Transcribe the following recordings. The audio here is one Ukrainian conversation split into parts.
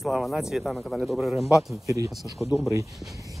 Слава нації, вітаю на каналі Добрий Рембат. В ефірі я Сашко Добрий.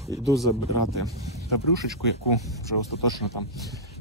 Йду забирати таблюшечку, яку вже остаточно там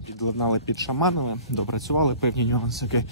підладнали, підшаманили, допрацювали певні нюансики.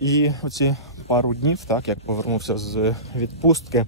І оці пару днів, так як повернувся з відпустки,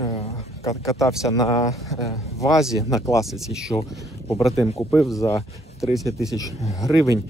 е, катався на е, вазі на класиці, що побратим купив за 30 тисяч гривень.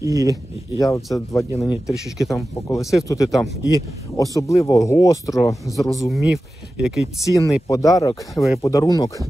І я оце два дні на ній трішечки там поколесив тут і там. І особливо гостро зрозумів, який цінний подарок, е, подарунок.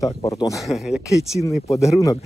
Так, пардон, який цінний подарунок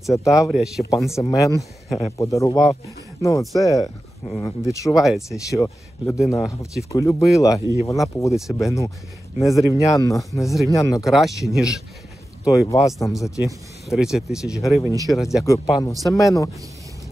ця Таврія, що пан Семен е, подарував. Ну, це е, відчувається, що людина автівку любила, і вона поводить себе ну незрівнянно, незрівнянно краще, ніж той вас там за ті 30 тисяч гривень. І ще раз дякую пану Семену.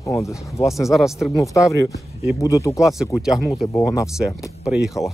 От, власне, зараз стрибну в Таврію і буду ту класику тягнути, бо вона все приїхала.